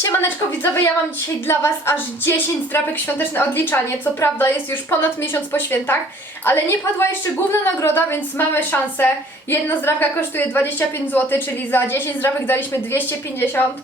Siemaneczko widzowie, ja mam dzisiaj dla Was aż 10 zdrapek świąteczne odliczanie. Co prawda jest już ponad miesiąc po świętach, ale nie padła jeszcze główna nagroda, więc mamy szansę. Jedna zdrapka kosztuje 25 zł, czyli za 10 zdrapek daliśmy 250.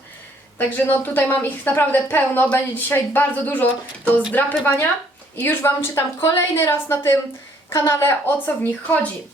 Także no tutaj mam ich naprawdę pełno, będzie dzisiaj bardzo dużo do zdrapywania. I już Wam czytam kolejny raz na tym kanale o co w nich chodzi.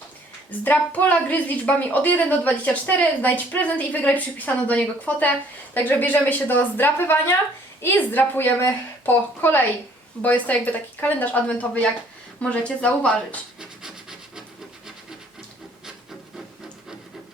Zdrap pola gry z liczbami od 1 do 24, znajdź prezent i wygraj przypisaną do niego kwotę. Także bierzemy się do zdrapywania i zdrapujemy po kolei, bo jest to jakby taki kalendarz adwentowy, jak możecie zauważyć.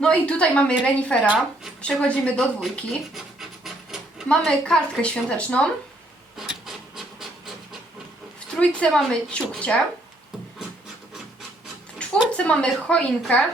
No i tutaj mamy renifera, przechodzimy do dwójki. Mamy kartkę świąteczną. W trójce mamy ciukcie. Czwórce mamy choinkę.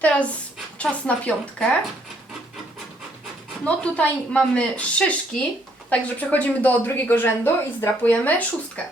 Teraz czas na piątkę. No tutaj mamy szyszki, także przechodzimy do drugiego rzędu i zdrapujemy szóstkę.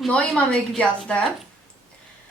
No i mamy gwiazdę.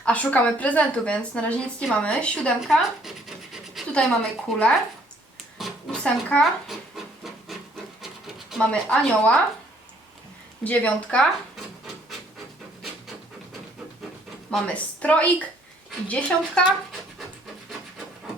A szukamy prezentu, więc na razie nic nie mamy. Siódemka. Tutaj mamy kulę. Ósemka. Mamy anioła. Dziewiątka. Mamy stroik i dziesiątka.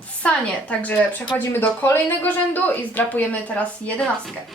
Sanie, także przechodzimy do kolejnego rzędu i zdrapujemy teraz jedenastkę.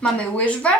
Mamy łyżwę.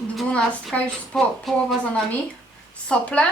Dwunastka, już po, połowa za nami. Sople.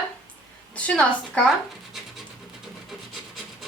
Trzynastka.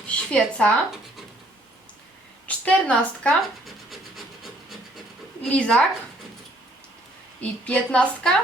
Świeca. Czternastka. Lizak. I piętnastka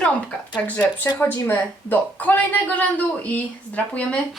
trąbka. Także przechodzimy do kolejnego rzędu i zdrapujemy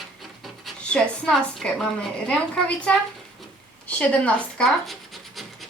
szesnastkę. Mamy rękawicę, siedemnastka,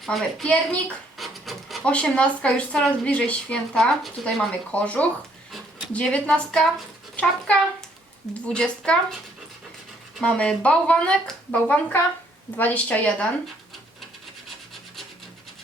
mamy piernik, osiemnastka już coraz bliżej święta. Tutaj mamy kożuch, dziewiętnastka, czapka, dwudziestka, mamy bałwanek, bałwanka, 21,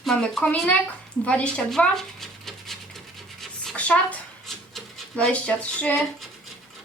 mamy kominek, 22, skrzat 23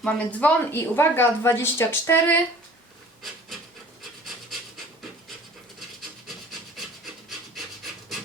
mamy dzwon i uwaga 24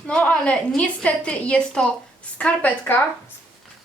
no ale niestety jest to skarpetka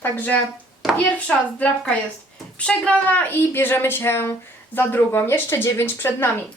także pierwsza zdrabka jest przegrana i bierzemy się za drugą. Jeszcze 9 przed nami.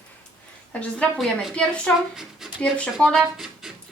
Także zdrapujemy pierwszą pierwsze pole.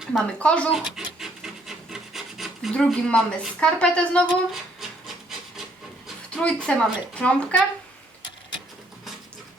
Mamy kożuch w drugim mamy skarpetę znowu. W trójce mamy trąbkę.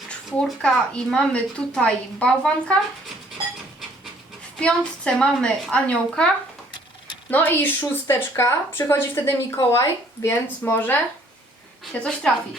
Czwórka i mamy tutaj bałwanka. W piątce mamy aniołka. No i szósteczka. Przychodzi wtedy Mikołaj, więc może się coś trafi.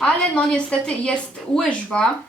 Ale no niestety jest łyżwa.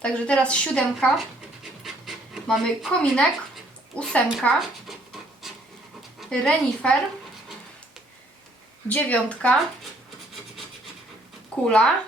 Także teraz siódemka. Mamy kominek. Ósemka renifer, dziewiątka, kula,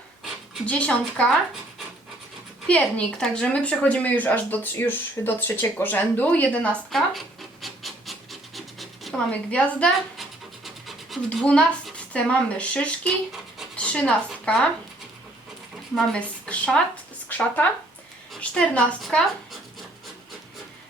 dziesiątka, piernik. Także my przechodzimy już aż do, już do trzeciego rzędu. Jedenastka. Tu mamy gwiazdę. W dwunastce mamy szyszki. Trzynastka. Mamy skrzat, skrzata. Czternastka.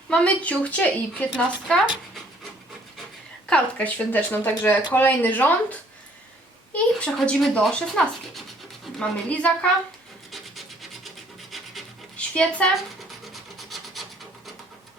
Mamy ciuchcie i piętnastka kartkę świąteczną, także kolejny rząd. I przechodzimy do szesnastki. Mamy lizaka, świecę,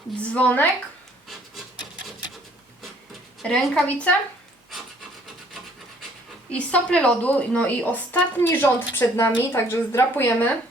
dzwonek, rękawice i sople lodu. No i ostatni rząd przed nami, także zdrapujemy.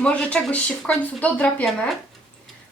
Może czegoś się w końcu dodrapiemy.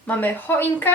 Mamy choinkę,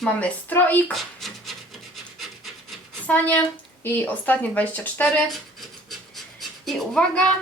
Mamy stroik, sanie i ostatnie 24. I uwaga,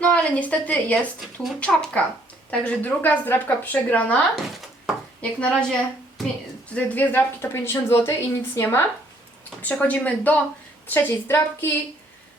no ale niestety jest tu czapka. Także druga zdrabka przegrana. Jak na razie dwie zdrabki to 50 zł i nic nie ma. Przechodzimy do trzeciej zdrabki.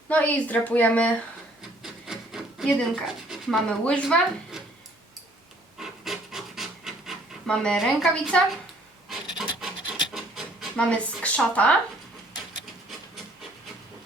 No i zdrapujemy jedynkę. Mamy łyżwę. Mamy rękawicę. Mamy skrzata.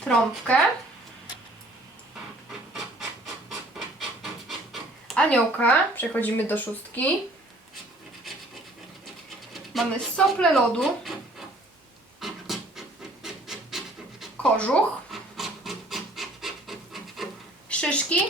trąbkę, aniołka, przechodzimy do szóstki, mamy sople lodu, kożuch, szyszki,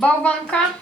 bałwanka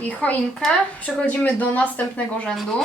i choinkę. Przechodzimy do następnego rzędu.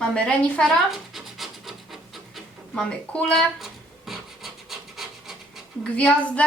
Mamy renifera, mamy kulę, gwiazdę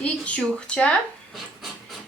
i ciuchcie.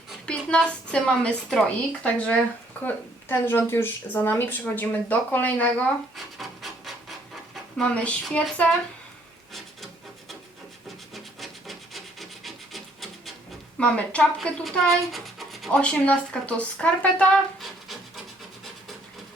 W 15 mamy stroik, także ten rząd już za nami. Przechodzimy do kolejnego. Mamy świecę. Mamy czapkę tutaj. Osiemnastka to skarpeta.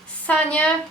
Sanie.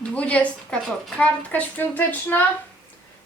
Dwudziestka to kartka świąteczna.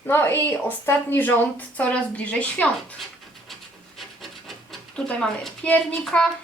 No i ostatni rząd coraz bliżej świąt. Tutaj mamy piernika.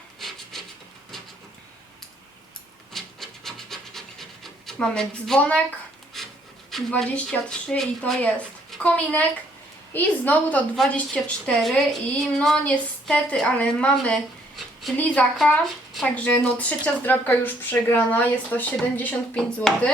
Mamy dzwonek. 23 i to jest kominek. I znowu to 24 i no niestety, ale mamy lizaka. Także no trzecia zdrabka już przegrana. Jest to 75 zł.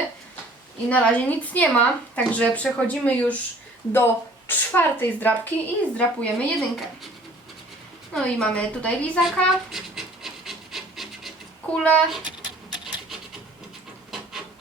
I na razie nic nie ma. Także przechodzimy już do czwartej zdrabki i zdrapujemy jedynkę. No i mamy tutaj lizaka, kulę,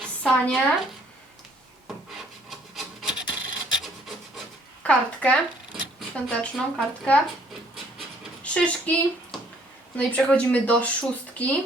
sanie, kartkę, świąteczną kartkę, szyszki, no i przechodzimy do szóstki.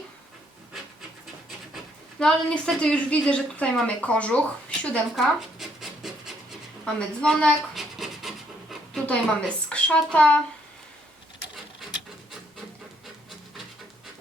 No ale niestety już widzę, że tutaj mamy kożuch, siódemka, mamy dzwonek, tutaj mamy skrzata,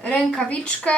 rękawiczkę.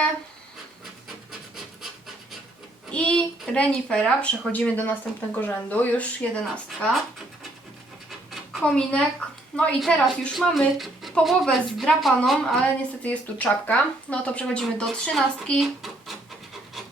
I renifera. Przechodzimy do następnego rzędu, już jedenastka. Kominek. No i teraz już mamy połowę zdrapaną, ale niestety jest tu czapka. No to przechodzimy do trzynastki.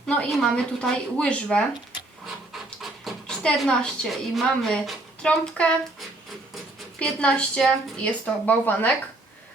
No i mamy tutaj łyżwę. 14 i mamy trąbkę. 15 i jest to bałwanek.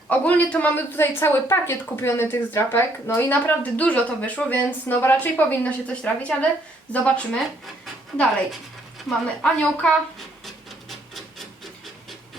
Ogólnie to mamy tutaj cały pakiet kupiony tych zdrapek, no i naprawdę dużo to wyszło, więc no raczej powinno się coś trafić, ale zobaczymy. Dalej, mamy aniołka,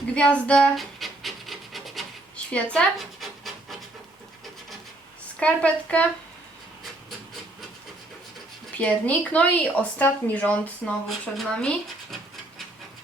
gwiazdę, świecę, skarpetkę, piernik, no i ostatni rząd znowu przed nami.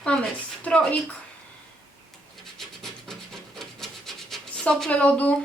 Mamy stroik, sople lodu,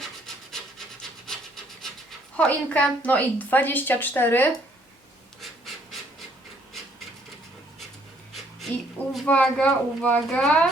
choinkę, no i 24. I uwaga, uwaga.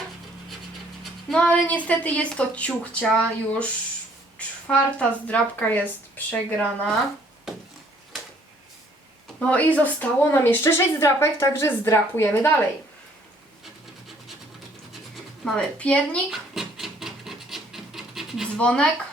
No ale niestety jest to ciuchcia już. Czwarta zdrabka jest przegrana. No i zostało nam jeszcze 6 zdrapek, także zdrapujemy dalej. Mamy piernik, dzwonek,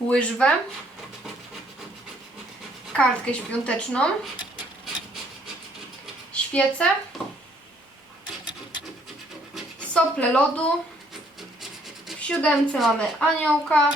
łyżwę, kartkę świąteczną, świecę, sople lodu, w siódemce mamy aniołka,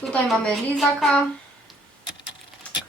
tutaj mamy lizaka,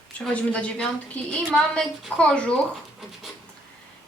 przechodzimy do dziewiątki i mamy kożuch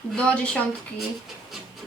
do dziesiątki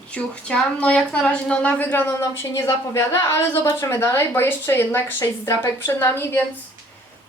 ciuchcia. No jak na razie no, na wygraną nam się nie zapowiada, ale zobaczymy dalej, bo jeszcze jednak 6 zdrapek przed nami, więc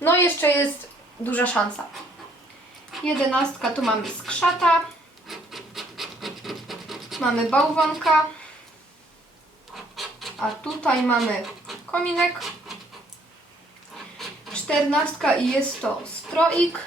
no jeszcze jest duża szansa. Jedenastka tu mamy skrzata. Mamy bałwanka. A tutaj mamy kominek. Czternastka i jest to stroik.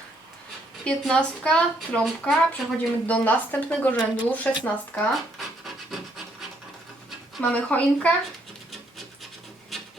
Piętnastka, trąbka. Przechodzimy do następnego rzędu. Szesnastka. Mamy choinkę.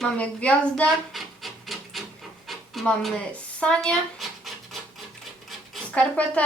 Mamy gwiazdę. Mamy sanie. Skarpetę.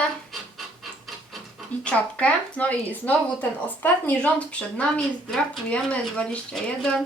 I czapkę. No i znowu ten ostatni rząd przed nami. Zdrapujemy 21.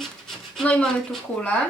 No i mamy tu kulę.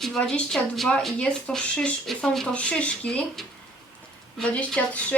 22 i jest to szysz, są to szyszki. 23.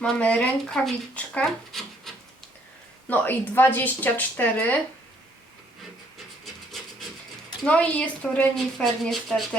Mamy rękawiczkę. No i 24. No i jest to renifer niestety.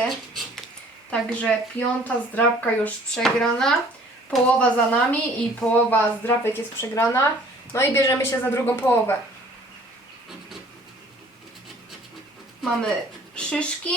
Także piąta zdrabka już przegrana. Połowa za nami i połowa zdrabek jest przegrana. No i bierzemy się za drugą połowę. Mamy szyszki.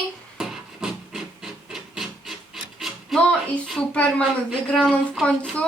No i super, mamy wygraną w końcu.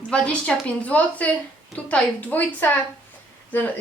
25 zł. Tutaj w dwójce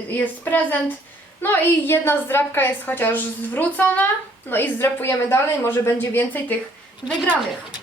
jest prezent. No i jedna zdrabka jest chociaż zwrócona. No i zdrapujemy dalej, może będzie więcej tych wygranych.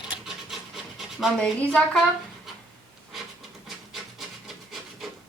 Mamy lizaka.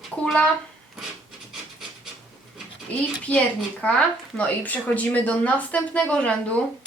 Kula. I piernika. No i przechodzimy do następnego rzędu.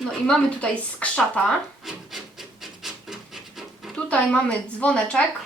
No i mamy tutaj skrzata. Tutaj mamy dzwoneczek.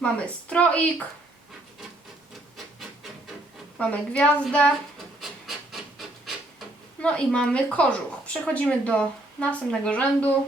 Mamy stroik. Mamy gwiazdę. No i mamy kożuch. Przechodzimy do następnego rzędu.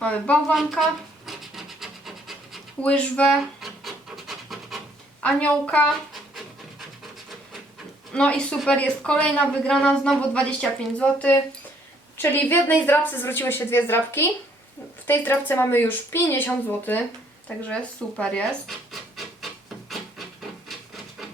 Mamy bałwanka. Łyżwę. Aniołka. No i super, jest kolejna wygrana, znowu 25 zł. Czyli w jednej zdrabce zwróciły się dwie zdrabki. W tej zdrabce mamy już 50 zł, także super jest.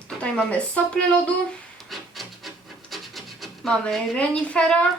Tutaj mamy sople lodu. Mamy renifera.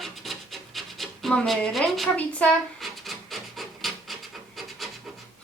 Mamy rękawice.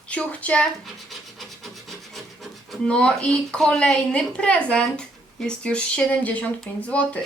Ciuchcie. No i kolejny prezent jest już 75 zł.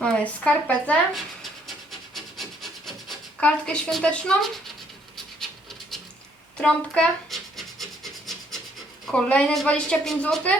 Mamy skarpetę, kartkę świąteczną, trąbkę, kolejne 25 zł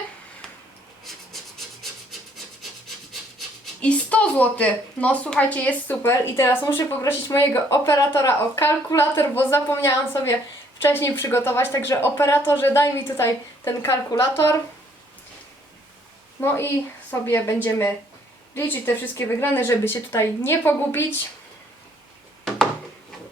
i 100 zł. No słuchajcie, jest super i teraz muszę poprosić mojego operatora o kalkulator, bo zapomniałam sobie wcześniej przygotować, także operatorze daj mi tutaj ten kalkulator. No i sobie będziemy liczyć te wszystkie wygrane, żeby się tutaj nie pogubić.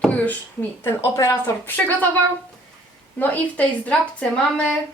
Tu już mi ten operator przygotował. No i w tej zdrabce mamy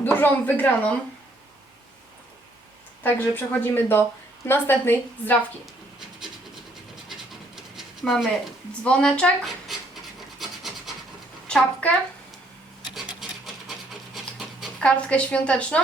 dużą wygraną. Także przechodzimy do następnej zdrabki. Mamy dzwoneczek, czapkę, kartkę świąteczną,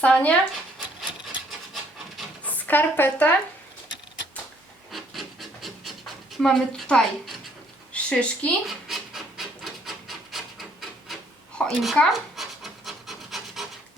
sanie, skarpetę. Mamy tutaj szyszki, choinka,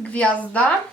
gwiazda,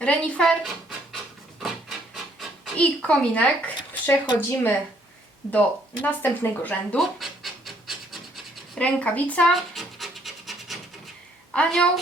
renifer. I kominek. Przechodzimy do następnego rzędu. Rękawica, anioł,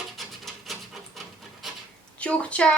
ciuchcia,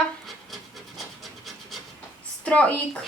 stroik.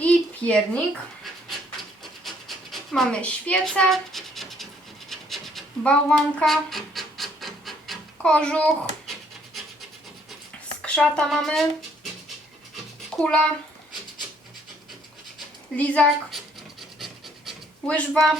I piernik. Mamy świecę, bałwanka, kożuch, skrzata mamy, kula, lizak, łyżwa,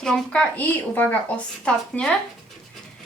trąbka i uwaga, ostatnie,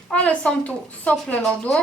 ale są tu sople lodu,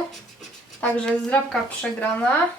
także zdrabka przegrana.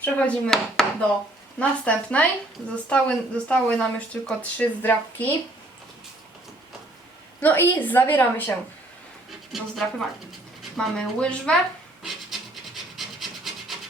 Przechodzimy do następnej. Zostały, zostały nam już tylko trzy zdrabki. No i zabieramy się do zdrapywania. Mamy łyżwę.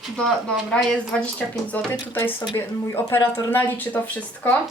Do, dobra, jest 25 zł. Tutaj sobie mój operator naliczy to wszystko.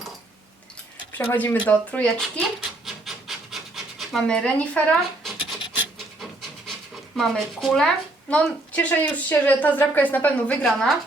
Przechodzimy do trójeczki. Mamy renifera. Mamy kulę. No, cieszę już się, że ta zdrabka jest na pewno wygrana.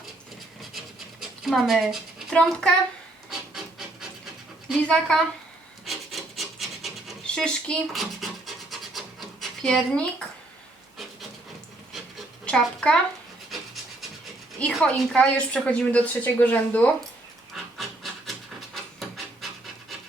Mamy trąbkę. Lizaka. Szyszki. Piernik. Czapka. i choinka. Już przechodzimy do trzeciego rzędu.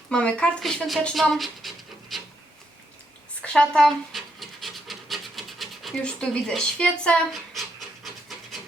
Mamy kartkę świąteczną. Skrzata. Już tu widzę świecę.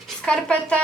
Skarpetę.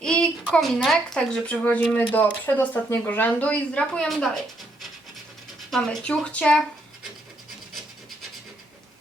I kominek, także przechodzimy do przedostatniego rzędu i zdrapujemy dalej. Mamy ciuchcie,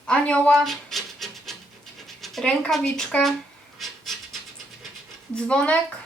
anioła, rękawiczkę, dzwonek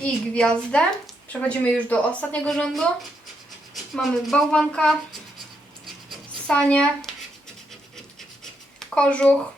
i gwiazdę. Przechodzimy już do ostatniego rzędu. Mamy bałwanka, sanie, kożuch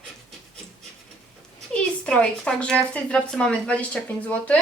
i stroik. Także w tej zdrabce mamy 25 zł.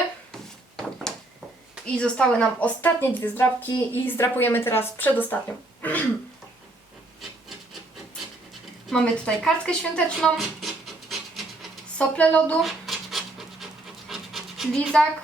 I zostały nam ostatnie dwie zdrabki i zdrapujemy teraz przedostatnią. mamy tutaj kartkę świąteczną, sople lodu, lizak,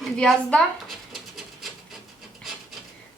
gwiazda,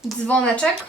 dzwoneczek,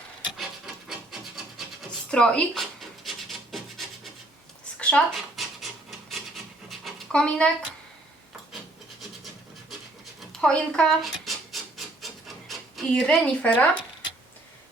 stroik, skrzat, kominek, choinka i renifera.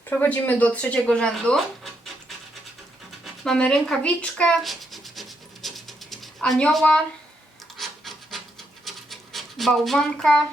Przechodzimy do trzeciego rzędu. Mamy rękawiczkę, anioła, bałwanka,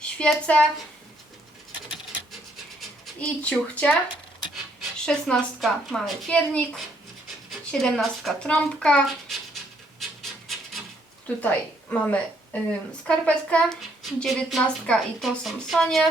świecę i ciuchcie. Szesnastka mamy piernik, siedemnastka trąbka, tutaj mamy ym, skarpetkę, dziewiętnastka i to są sanie.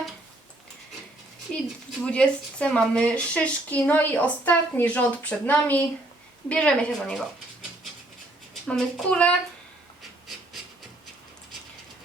I w dwudziestce mamy szyszki, no i ostatni rząd przed nami. Bierzemy się do niego. Mamy kulę,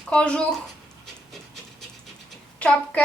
kożuch, czapkę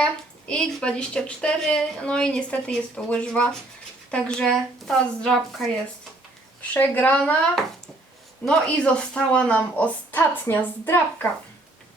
i 24, no i niestety jest to łyżwa, także ta zdrabka jest przegrana. No i została nam ostatnia zdrabka.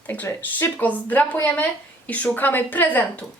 Także szybko zdrapujemy i szukamy prezentu.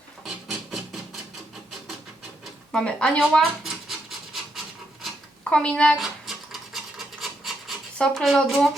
Mamy anioła, kominek, sople lodu,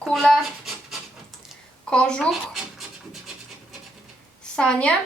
kulę, kożuch, sanie,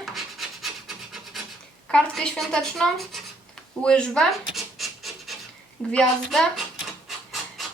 kartkę świąteczną, łyżwę, gwiazdę.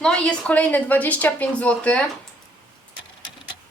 No i jest kolejne 25 zł.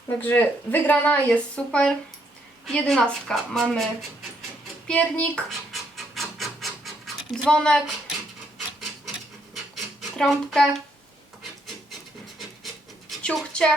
Także wygrana jest super. Jedenastka. Mamy piernik, dzwonek, trąbkę, ciuchcie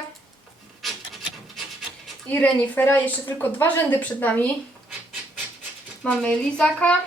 i renifera. Jeszcze tylko dwa rzędy przed nami. Mamy lizaka,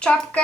czapkę,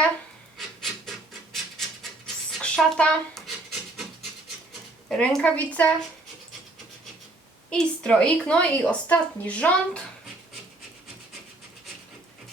skrzata, rękawice i stroik. No i ostatni rząd.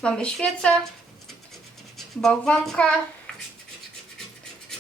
Mamy świecę, bałwanka,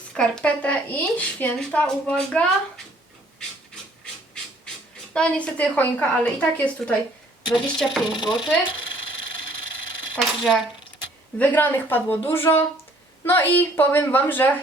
skarpetę i święta, uwaga. No niestety choinka, ale i tak jest tutaj 25 zł. Także wygranych padło dużo. No i powiem Wam, że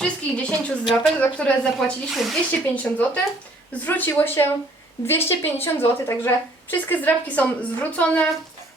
wszystkich 10 zdrapek, za które zapłaciliśmy 250 zł, zwróciło się 250 zł, także wszystkie zdrapki są zwrócone.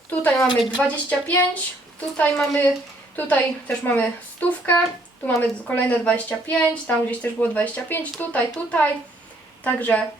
Tutaj mamy 25, tutaj mamy, tutaj też mamy stówkę, tu mamy kolejne 25, tam gdzieś też było 25, tutaj, tutaj. Także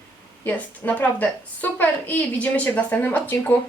jest naprawdę super i widzimy się w następnym odcinku.